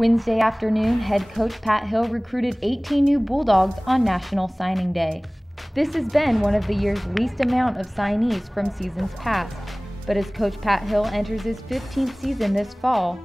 Wednesday afternoon, head coach Pat Hill recruited 18 new Bulldogs on National Signing Day. This has been one of the year's least amount of signees from seasons past, but as coach Pat Hill enters his 15th season this fall,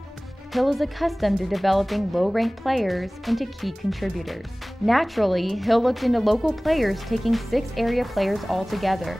Hill is accustomed to developing low ranked players into key contributors. Naturally, Hill looked into local players taking six area players altogether,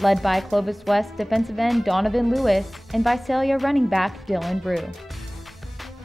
led by Clovis West defensive end Donavon Lewis and Visalia running back Dillion Brew.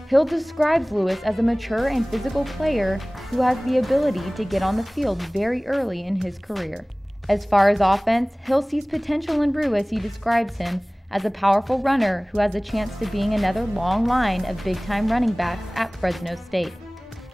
Hill describes Lewis as a mature and physical player who has the ability to get on the field very early in his career. As far as offense, Hill sees potential in Brew as he describes him as a powerful runner who has a chance to being another long line of big time running backs at Fresno State.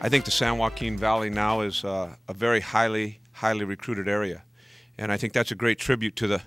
I think the San Joaquin Valley now is uh, a very highly, highly recruited area. And I think that's a great tribute to the,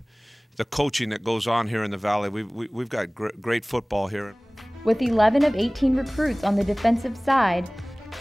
the coaching that goes on here in the Valley. We've, we, have we have got gr great football here. With 11 of 18 recruits on the defensive side,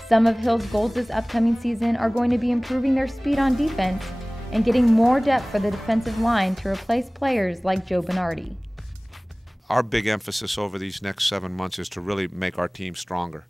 some of Hill's goals this upcoming season are going to be improving their speed on defense and getting more depth for the defensive line to replace players like Joe Bernardi. Our big emphasis over these next seven months is to really make our team stronger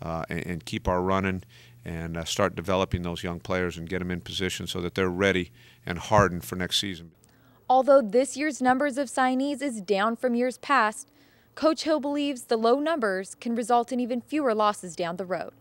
uh, and, and, keep our running and uh, start developing those young players and get them in position so that they're ready and hardened for next season. Although this year's numbers of signees is down from years past, Coach Hill believes the low numbers can result in even fewer losses down the road.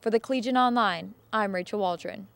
For the Collegian Online, I'm Rachel Waldron.